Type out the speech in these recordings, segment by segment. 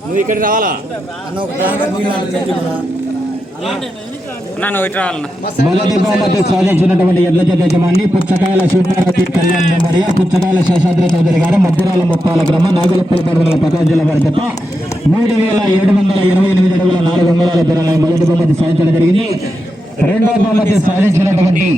నువ్వు ఇక్కడ రావాలా? నువ్వు ఇటు రావాలన్నా. మొదటి సాధించినటువంటి యజమాని పుచ్చకాయల సూర్యావతి కళ్యాణ్ మెమోరియా పుచ్చకాయల శేషాద్రి చౌదరి గారు మధ్యరాల ముప్పాల గ్రామ నాగులపల్లి పర్వల పతాక జిల్లా వారి జత మూడు వేల ఏడు వందల ఇరవై ఎనిమిది అడుగుల నాలుగు వందల దూరాల మొదటి బహుమతి సాధించడం జరిగింది. రెండవ బహుమతి సాధించినటువంటి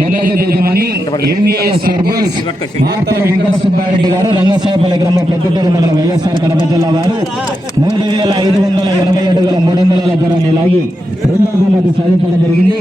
ఎడ్ల ఎంఏఎస్ సర్వీస్ మార్తల గారు రంగసాయపల్లి గ్రామ ప్రొద్దుటూరు మండలం వైఎస్ఆర్ కడప జిల్లా వారు. మూడు వేల ఐదు వందల ఎనభై అడుగుల మూడు వందల దూరాన్ని లాగి బహుమతి సాధించడం జరిగింది.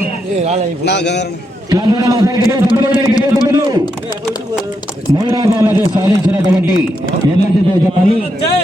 మూడవ బహుమతి సాధించినటువంటి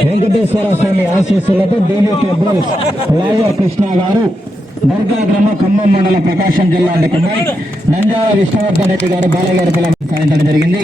వెంకటేశ్వర స్వామి ఆశీస్సులతో దేవి క్లబ్స్ లాయర్ కృష్ణ గారు దర్గా గ్రామ ఖమ్మం మండల ప్రకాశం జిల్లా కుమార్ నంజాల విష్ణువర్ధన్ రెడ్డి గారు బాలయ్య గారి పిల్లలు సాధించడం జరిగింది.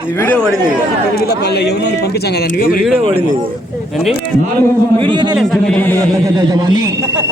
ఈ వీడియో పడింది. పంపించాం కదా వీడియో యజమాని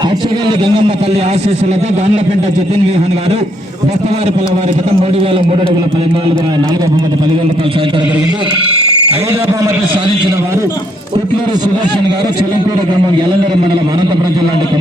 అచ్చగల్లి గంగమ్మ తల్లి ఆశీస్సులతో గాండ్లపెంట జతిన్ విహాన్ గారు బస్తవారి పిల్లవారి గత మూడు వేల మూడు అడుగుల పదినాలుగు నాలుగో బహుమతి పదివేల రూపాయలు సాధించడం జరిగింది. ఐదవ బహుమతి సాధించిన వారు పుట్లూరు సుదర్శన్ గారు చెలంపూడ గ్రామం ఎల్లందరి మండలం అనంతపురం జిల్లా వెంకట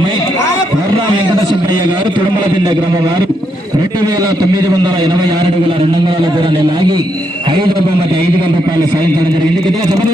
సుబ్బయ్య గారు తిరుమలపిండ గ్రామం వారు రెండు వేల తొమ్మిది వందల ఎనభై ఆరు అడుగుల రెండు వందల దూరాన్ని లాగి ఐదవ బహుమతి ఐదు వేల రూపాయలు సాధించడం జరిగింది గట్టిగా చెప్పండి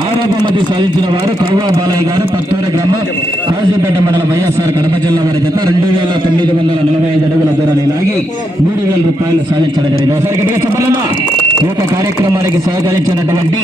ఆరో బహుమతి సాధించిన వారు కవ్వా బాలయ్య గారు పత్తూరు గ్రామం కాజీపేట మండలం వైఎస్ఆర్ కడప జిల్లా వారి జత రెండు వేల తొమ్మిది వందల నలభై ఐదు అడుగుల దూరాన్ని లాగి మూడు వేల రూపాయలు సాధించడం జరిగింది ఒకసారి గట్టిగా చెప్పాలమ్మా ఈ యొక్క కార్యక్రమానికి సహకరించినటువంటి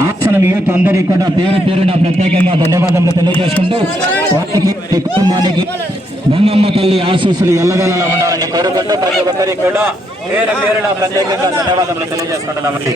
ఆసనం యూత్ అందరికీ కూడా పేరు పేరున ప్రత్యేకంగా ధన్యవాదములు తెలియజేసుకుంటూ వారికి కుటుంబానికి గంగమ్మ తల్లి ఆశీస్సులు ఎల్లగలలా ఉండాలని కోరుకుంటూ ప్రతి ఒక్కరికి కూడా పేరు పేరున ప్రత్యేకంగా ధన్యవాదములు తెలియజేసుకుంటున్నామండి.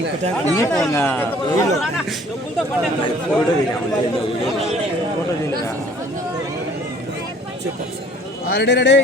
Ready ready.